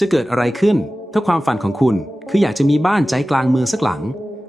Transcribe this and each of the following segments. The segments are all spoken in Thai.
จะเกิดอะไรขึ้น ถ้าความฝันของคุณคืออยากจะมีบ้านใจกลางเมืองสักหลัง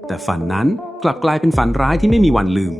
แต่ฝันนั้นกลับกลายเป็นฝันร้ายที่ไม่มีวันลืม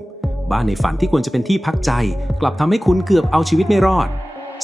บ้านในฝันที่ควรจะเป็นที่พักใจ กลับทำให้คุณเกือบเอาชีวิตไม่รอด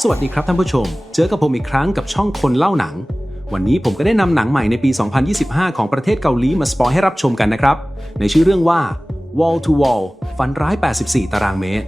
สวัสดีครับท่านผู้ชม เจอกับผมอีกครั้งกับช่องคนเล่าหนัง วันนี้ผมก็ได้นำหนังใหม่ในปี 2025 ของประเทศเกาหลีมาสปอยให้รับชมกันนะครับ ในชื่อเรื่องว่า Wall to Wall ฝันร้าย 84 ตารางเมตร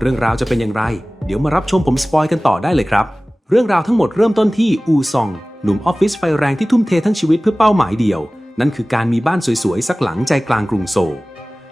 เรื่องราวจะเป็นอย่างไร เดี๋ยวมารับชมผมสปอยกันต่อได้เลยครับ เรื่องราวทั้งหมดเริ่มต้นที่อูซอง หนุ่มออฟฟิศไฟแรงที่ทุ่มเททั้งชีวิตเพื่อเป้าหมายเดียว นั่นคือการมีบ้านสวยๆ สักหลังใจกลางกรุงโซล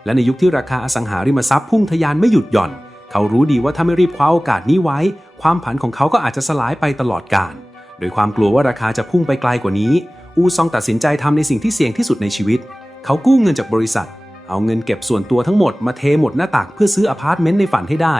และในยุคที่ราคาอสังหาริมทรัพย์พุ่งทะยานไม่หยุดหย่อน เขารู้ดีว่าถ้าไม่รีบคว้าโอกาสนี้ไว้ ความผันของเขาก็อาจจะสลายไปตลอดกาลโดยความกลัวว่าราคาจะพุ่งไปไกลกว่านี้ อูซองตัดสินใจทำในสิ่งที่เสี่ยงที่สุดในชีวิต เขากู้เงินจากบริษัท เอาเงินเก็บส่วนตัวทั้งหมดมาเทหมดหน้าตักเพื่อซื้ออพาร์ตเมนต์ในฝันให้ได้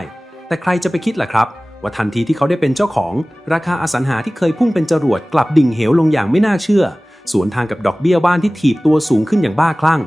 แต่ใครจะไปคิดล่ะครับ ว่าทันทีที่เขาได้เป็นเจ้าของ ราคาอสังหาที่เคยพุ่งเป็นจรวดกลับดิ่งเหวลงอย่างไม่น่าเชื่อ สวนทางกับดอกเบี้ยบ้านที่ถีบตัวสูงขึ้นอย่างบ้าคลั่ง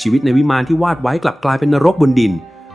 ชีวิตในวิมานที่วาดไว้กลับกลายเป็นนรกบนดิน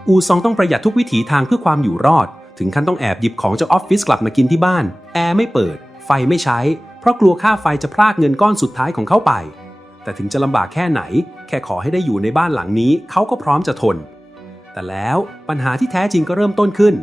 อูซองต้องประหยัดทุกวิถีทางเพื่อความอยู่รอด ถึงขั้นต้องแอบหยิบของจากออฟฟิศกลับมากินที่บ้าน แอร์ไม่เปิด ไฟไม่ใช้ เพราะกลัวค่าไฟจะพรากเงินก้อนสุดท้ายของเขาไป แต่ถึงจะลำบากแค่ไหน แค่ขอให้ได้อยู่ในบ้านหลังนี้เขาก็พร้อมจะทน แต่แล้วปัญหาที่แท้จริงก็เริ่มต้นขึ้น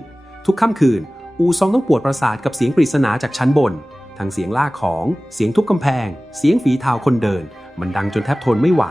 ทุกค่ำคืน อูซองต้องปวดประสาทกับเสียงปริศนาจากชั้นบน ทั้งเสียงลากของ เสียงทุบกำแพง เสียงฝีเท้าคนเดิน มันดังจนแทบทนไม่ไหว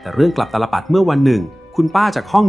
แต่เรื่องกลับตาลปัดเมื่อวันหนึ่ง คุณป้าจากห้อง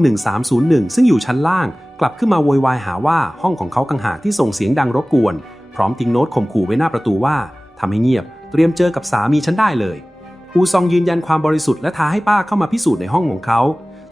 1301 ซึ่งอยู่ชั้นล่าง กลับขึ้นมาโวยวายหาว่าห้องของเขากังหาที่ส่งเสียงดังรบกวน พร้อมทิ้งโน้ตข่มขู่ไว้หน้าประตูว่าทำให้เงียบ เตรียมเจอกับสามีฉันได้เลย อูซองยืนยันความบริสุทธิ์และท้าให้ป้าเข้ามาพิสูจน์ในห้องของเขา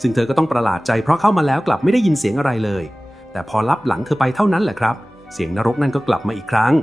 ซึ่งเธอก็ต้องประหลาดใจเพราะเข้ามาแล้วกลับไม่ได้ยินเสียงอะไรเลย แต่พอรับหลังเธอไปเท่านั้นแหละครับ เสียงนรกนั่นก็กลับมาอีกครั้ง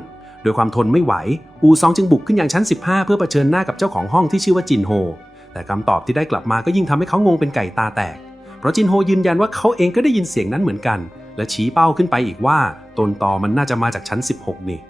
โดยความทนไม่ไหว อูซองจึงบุกขึ้นยังชั้น 15 เพื่อเผชิญหน้ากับเจ้าของห้องที่ชื่อว่าจินโฮ แต่คำตอบที่ได้กลับมาก็ยิ่งทำให้เขางงเป็นไก่ตาแตก เพราะจินโฮยืนยันว่าเขาเองก็ได้ยินเสียงนั้นเหมือนกัน และชี้เป้าขึ้นไปอีกว่าต้นตอมันน่าจะมาจากชั้น 16 นี่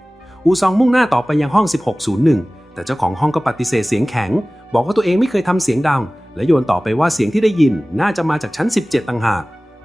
อูซองมุ่งหน้าต่อไปยังห้อง 1601 แต่เจ้าของห้องก็ปฏิเสธเสียงแข็ง บอกว่าตัวเองไม่เคยทำเสียงดัง และโยนต่อไปว่าเสียงที่ได้ยินน่าจะมาจากชั้น 17 ต่างหาก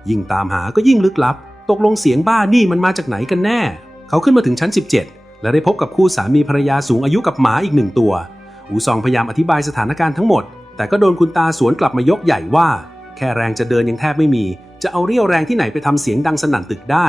ยิ่งตามหาก็ยิ่งลึกลับ ตกลงเสียงบ้านี่มันมาจากไหนกันแน่ เขาขึ้นมาถึงชั้น 17 และได้พบกับคู่สามีภรรยาสูงอายุกับหมาอีกหนึ่งตัว อูซองพยายามอธิบายสถานการณ์ทั้งหมด แต่ก็โดนคุณตาสวนกลับมายกใหญ่ว่า แค่แรงจะเดินยังแทบไม่มี จะเอาเรี่ยวแรงที่ไหนไปทำเสียงดังสนั่นตึกได้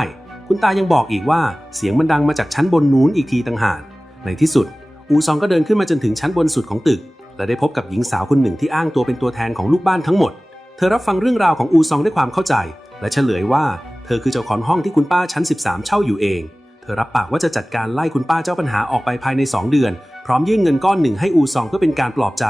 คุณตายังบอกอีกว่าเสียงมันดังมาจากชั้นบนนู้นอีกทีต่างหาก ในที่สุด อูซองก็เดินขึ้นมาจนถึงชั้นบนสุดของตึก และได้พบกับหญิงสาวคนหนึ่งที่อ้างตัวเป็นตัวแทนของลูกบ้านทั้งหมด เธอรับฟังเรื่องราวของอูซองด้วยความเข้าใจ และเฉลยว่า เธอคือเจ้าของห้องที่คุณป้าชั้น 13 เช่าอยู่เอง เธอรับปากว่าจะจัดการไล่คุณป้าเจ้าปัญหาออกไปภายใน 2 เดือน พร้อมยื่นเงินก้อนหนึ่งให้อูซองเพื่อเป็นการปลอบใจ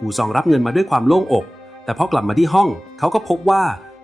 อูซองรับเงินมาด้วยความโล่งอก แต่พอกลับมาที่ห้อง เขาก็พบว่า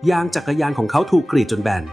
ยางจักรยานของเขาถูกกรีดจนแบน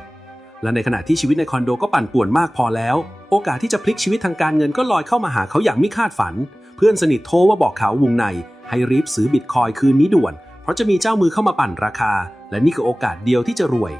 และในขณะที่ชีวิตในคอนโดก็ปั่นป่วนมากพอแล้ว โอกาสที่จะพลิกชีวิตทางการเงินก็ลอยเข้ามาหาเขาอย่างไม่คาดฝัน เพื่อนสนิทโทรว่าบอกเขาวงใน ให้รีบซื้อบิตคอยคืนนี้ด่วน เพราะจะมีเจ้ามือเข้ามาปั่นราคา และนี่คือโอกาสเดียวที่จะรวย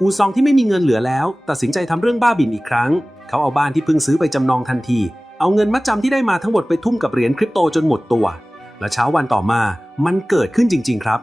อูซองที่ไม่มีเงินเหลือแล้ว ตัดสินใจทำเรื่องบ้าบินอีกครั้ง เขาเอาบ้านที่เพิ่งซื้อไปจำนองทันที เอาเงินมัดจำที่ได้มาทั้งหมดไปทุ่มกับเหรียญคริปโตจนหมดตัว และเช้าวันต่อมามันเกิดขึ้นจริง ๆ ครับ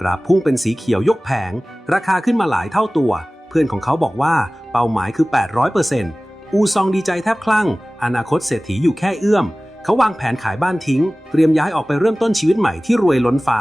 กราฟพุ่งเป็นสีเขียวยกแผง ราคาขึ้นมาหลายเท่าตัว เพื่อนของเขาบอกว่าเป้าหมายคือ 800%อูซองดีใจแทบคลั่ง อนาคตเศรษฐีอยู่แค่เอื้อม เขาวางแผนขายบ้านทิ้ง เตรียมย้ายออกไปเริ่มต้นชีวิตใหม่ที่รวยล้นฟ้า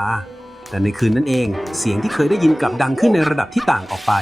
แต่ในคืนนั้นเอง เสียงที่เคยได้ยินกลับดังขึ้นในระดับที่ต่างออกไป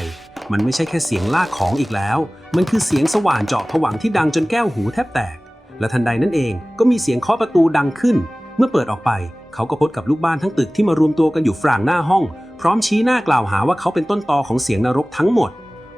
มันไม่ใช่แค่เสียงลากของอีกแล้ว มันคือเสียงสว่านเจาะผวังที่ดังจนแก้วหูแทบแตก และทันใดนั้นเองก็มีเสียงเคาะประตูดังขึ้น เมื่อเปิดออกไป เขาก็พบกับลูกบ้านทั้งตึกที่มารวมตัวกันอยู่ฝั่งหน้าห้อง พร้อมชี้หน้ากล่าวหาว่าเขาเป็นต้นตอของเสียงนรกทั้งหมด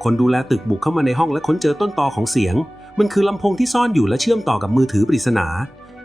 คนดูแลตึกบุกเข้ามาในห้องและค้นเจอต้นตอของเสียง มันคือลำโพงที่ซ่อนอยู่และเชื่อมต่อกับมือถือปริศนา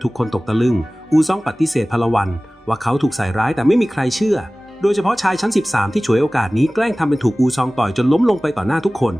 ทุกคนตกตะลึง อูซองปฏิเสธพลวันว่าเขาถูกใส่ร้ายแต่ไม่มีใครเชื่อ โดยเฉพาะชายชั้น 13 ที่ฉวยโอกาสนี้แกล้งทำเป็นถูกอูซองต่อยจนล้มลงไปต่อหน้าทุกคน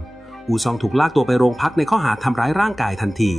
อูซองถูกลากตัวไปโรงพักในข้อหาทำร้ายร่างกายทันที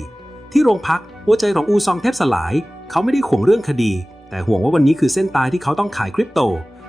ที่โรงพักหัวใจของอูซองแทบสลาย เขาไม่ได้ห่วงเรื่องคดี แต่ห่วงว่าวันนี้คือเส้นตายที่เขาต้องขายคริปโต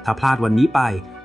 ถ้าพลาดวันนี้ไป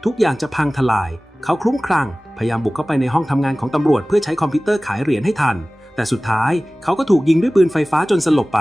ทุกอย่างจะพังทลาย เขาคลุ้มคลั่งพยายามบุกเข้าไปในห้องทำงานของตำรวจเพื่อใช้คอมพิวเตอร์ขายเหรียญให้ทัน แต่สุดท้ายเขาก็ถูกยิงด้วยปืนไฟฟ้าจนสลบไป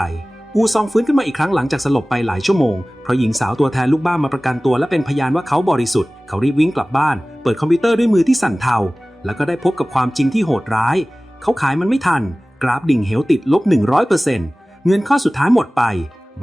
อูซองฟื้นขึ้นมาอีกครั้งหลังจากสลบไปหลายชั่วโมง เพราะหญิงสาวตัวแทนลูกบ้านมาประกันตัวและเป็นพยานว่าเขาบริสุทธิ์ เขารีบวิ่งกลับบ้าน เปิดคอมพิวเตอร์ด้วยมือที่สั่นเทา แล้วก็ได้พบกับความจริงที่โหดร้าย เขาขายมันไม่ทัน กราฟดิ่งเหวติดลบ 100%เงินข้อสุดท้ายหมดไป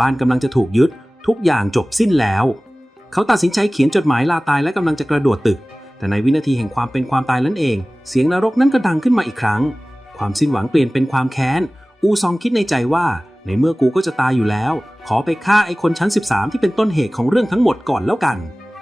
บ้านกำลังจะถูกยึด ทุกอย่างจบสิ้นแล้ว เขาตัดสินใจเขียนจดหมายลาตายและกำลังจะกระโดดตึก แต่ในวินาทีแห่งความเป็นความตายนั่นเอง เสียงนรกนั้นก็ดังขึ้นมาอีกครั้ง ความสิ้นหวังเปลี่ยนเป็นความแค้น อูซองคิดในใจว่า ในเมื่อกูก็จะตายอยู่แล้ว ขอไปฆ่าไอ้คนชั้น 13 ที่เป็นต้นเหตุของเรื่องทั้งหมดก่อนแล้วกัน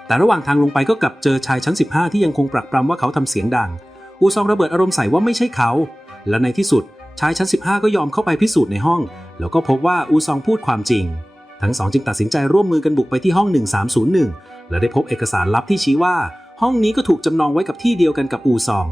แต่ระหว่างทางลงไปก็กลับเจอชายชั้น 15 ที่ยังคงปรักปรำว่าเขาทำเสียงดัง อูซองระเบิดอารมณ์ใส่ว่าไม่ใช่เขา และในที่สุดชายชั้น 15 ก็ยอมเข้าไปพิสูจน์ในห้อง แล้วก็พบว่าอูซองพูดความจริง ทั้งสองจึงตัดสินใจร่วมมือกันบุกไปที่ห้อง 1301 และได้พบเอกสารลับที่ชี้ว่า ห้องนี้ก็ถูกจำนองไว้กับที่เดียวกันกับอูซอง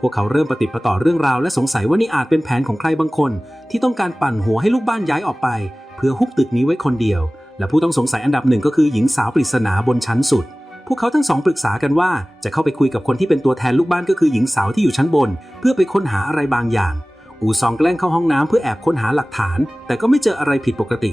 พวกเขาเริ่มปฏิประต่อเรื่องราวและสงสัยว่านี่อาจเป็นแผนของใครบางคน ที่ต้องการปั่นหัวให้ลูกบ้านย้ายออกไป เพื่อฮุบตึกนี้ไว้คนเดียว และผู้ต้องสงสัยอันดับหนึ่งก็คือหญิงสาวปริศนาบนชั้นสุด พวกเขาทั้งสองปรึกษากันว่าจะเข้าไปคุยกับคนที่เป็นตัวแทนลูกบ้านก็คือหญิงสาวที่อยู่ชั้นบน เพื่อไปค้นหาอะไรบางอย่าง อูซองแกล้งเข้าห้องน้ำเพื่อแอบค้นหาหลักฐาน แต่ก็ไม่เจออะไรผิดปกติ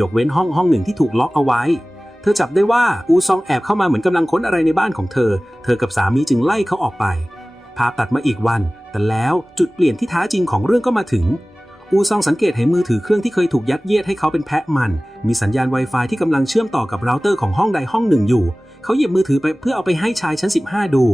ยกเว้นห้องห้องหนึ่งที่ถูกล็อกเอาไว้เธอจับได้ว่าอูซองแอบเข้ามาเหมือนกำลังค้นอะไรในบ้านของเธอ เธอกับสามีจึงไล่เขาออกไป ภาพตัดมาอีกวัน แต่แล้วจุดเปลี่ยนที่ท้าจริงของเรื่องก็มาถึง อูซองสังเกตเห็นมือถือเครื่องที่เคยถูกยัดเยียดให้เขาเป็นแพะมัน มีสัญญาณ Wi-Fi ที่กำลังเชื่อมต่อกับเราเตอร์ของห้องใดห้องหนึ่งอยู่ เขาหยิบมือถือไปเพื่อเอาไปให้ชายชั้น 15 ดู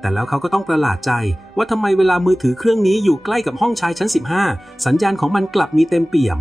แต่แล้วเขาก็ต้องประหลาดใจ ว่าทำไมเวลามือถือเครื่องนี้อยู่ใกล้กับห้องชายชั้น 15 สัญญาณของมันกลับมีเต็มเปี่ยม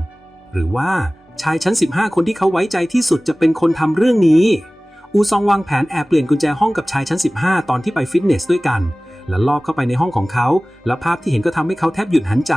หรือว่าชายชั้น 15 คนที่เขาไว้ใจที่สุดจะเป็นคนทำเรื่องนี้ อูซองวางแผนแอบเปลี่ยนกุญแจห้องกับชายชั้น 15 ตอนที่ไปฟิตเนสด้วยกัน และลอบเข้าไปในห้องของเขา และภาพที่เห็นก็ทำให้เขาแทบหยุดหันใจ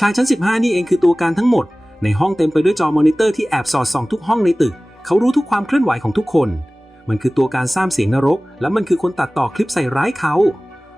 ชายชั้น 15 นี่เองคือตัวการทั้งหมด ในห้องเต็มไปด้วยจอมอนิเตอร์ที่แอบสอดส่องทุกห้องในตึก เขารู้ทุกความเคลื่อนไหวของทุกคน มันคือตัวการสร้างเสียงนรก และมันคือคนตัดต่อคลิปใส่ร้ายเขา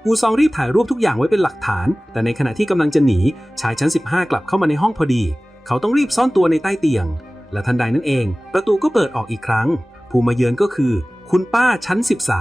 อูซองรีบถ่ายรูปทุกอย่างไว้เป็นหลักฐาน แต่ในขณะที่กำลังจะหนี ชายชั้น 15 กลับเข้ามาในห้องพอดี เขาต้องรีบซ่อนตัวในใต้เตียง และทันใดนั้นเอง ประตูก็เปิดออกอีกครั้ง ผู้มาเยือนก็คือ คุณป้าชั้น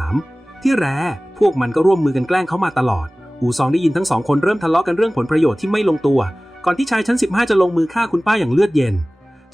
13 ที่แร้พวกมันก็ร่วมมือกันแกล้งเขามาตลอด อูซองได้ยินทั้งสองคนเริ่มทะเลาะกันเรื่องผลประโยชน์ที่ไม่ลงตัว ก่อนที่ชายชั้น 15 จะลงมือฆ่าคุณป้าอย่างเลือดเย็น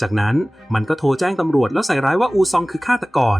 จากนั้นมันก็โทรแจ้งตำรวจแล้วใส่ร้ายว่าอูซองคือฆาตกร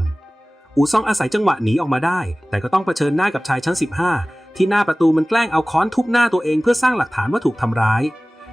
อูซองอาศัยจังหวะหนีออกมาได้ แต่ก็ต้องเผชิญหน้ากับชายชั้น 15 ที่หน้าประตูมันแกล้งเอาค้อนทุบหน้าตัวเองเพื่อสร้างหลักฐานว่าถูกทำร้าย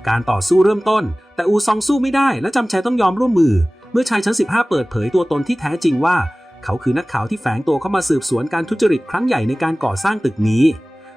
การต่อสู้เริ่มต้น แต่อูซองสู้ไม่ได้และจำใจต้องยอมร่วมมือ เมื่อชายชั้น 15 เปิดเผยตัวตนที่แท้จริงว่า เขาคือนักข่าวที่แฝงตัวเข้ามาสืบสวนการทุจริตครั้งใหญ่ในการก่อสร้างตึกนี้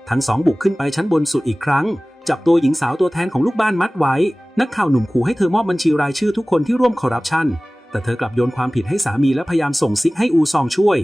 ทั้งสองบุกขึ้นไปชั้นบนสุดอีกครั้ง จับตัวหญิงสาวตัวแทนของลูกบ้านมัดไว้ นักข่าวหนุ่มขู่ให้เธอมอบบัญชีรายชื่อทุกคนที่ร่วมคอร์รัปชันแต่เธอกลับโยนความผิดให้สามีและพยายามส่งซิกให้อูซองช่วย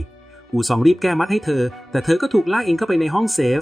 อูซองรีบแก้มัดให้เธอ แต่เธอก็ถูกลากเองเข้าไปในห้องเซฟ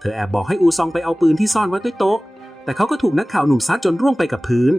เธอแอบบอกให้อูซองไปเอาปืนที่ซ่อนไว้ด้วยโต๊ะ แต่เขาก็ถูกนักข่าวหนุ่มซัดจนร่วงไปกับพื้น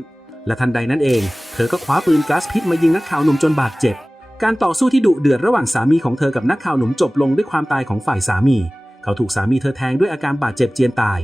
และทันใดนั้นเอง เธอก็คว้าปืนก๊าซพิษมายิงนักข่าวหนุ่มจนบาดเจ็บ การต่อสู้ที่ดุเดือดระหว่างสามีของเธอกับนักข่าวหนุ่มจบลงด้วยความตายของฝ่ายสามี เขาถูกสามีเธอแทงด้วยอาการบาดเจ็บเจียนตาย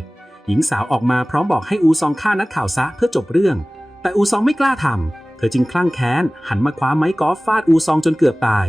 หญิงสาวออกมาพร้อมบอกให้อูซองฆ่านักข่าวซะเพื่อจบเรื่อง แต่อูซองไม่กล้าทำเธอจึงคลั่งแค้น หันมาคว้าไม้กอล์ฟฟาดอูซองจนเกือบตาย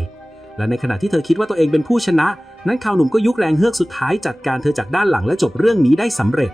และในขณะที่เธอคิดว่าตัวเองเป็นผู้ชนะ นักข่าวหนุ่มก็ยุกแรงเฮือกสุดท้ายจัดการเธอจากด้านหลังและจบเรื่องนี้ได้สำเร็จ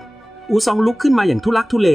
อูซองลุกขึ้นมาอย่างทุลักทุเล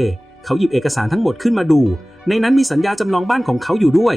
เขาหยิบเอกสารทั้งหมดขึ้นมาดู ในนั้นมีสัญญาจำนองบ้านของเขาอยู่ด้วย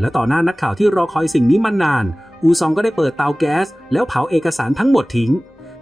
และต่อหน้านักข่าวที่รอคอยสิ่งนี้มานาน อูซองก็ได้เปิดเตาแก๊ส แล้วเผาเอกสารทั้งหมดทิ้ง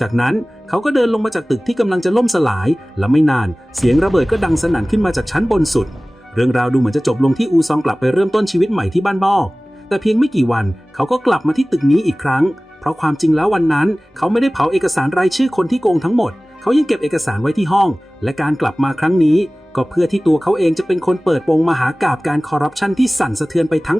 จากนั้นเขาก็เดินลงมาจากตึกที่กำลังจะล่มสลาย และไม่นาน เสียงระเบิดก็ดังสนั่นขึ้นมาจากชั้นบนสุด เรื่องราวดูเหมือนจะจบลงที่อูซองกลับไปเริ่มต้นชีวิตใหม่ที่บ้านบอกแต่เพียงไม่กี่วันเขาก็กลับมาที่ตึกนี้อีกครั้ง เพราะความจริงแล้ววันนั้น เขาไม่ได้เผาเอกสารรายชื่อคนที่โกงทั้งหมด เขายังเก็บเอกสารไว้ที่ห้อง และการกลับมาครั้งนี้ ก็เพื่อที่ตัวเขาเองจะเป็นคนเปิดโปงมหากาบการคอร์รัปชันที่สั่นสะเทือนไปทั้ง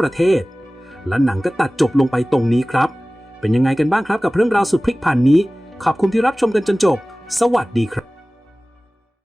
ประเทศ และหนังก็ตัดจบลงไปตรงนี้ครับ เป็นยังไงกันบ้างครับกับเรื่องราวสุดพลิกผันนี้ ขอบคุณที่รับชมกันจนจบ สวัสดีครับ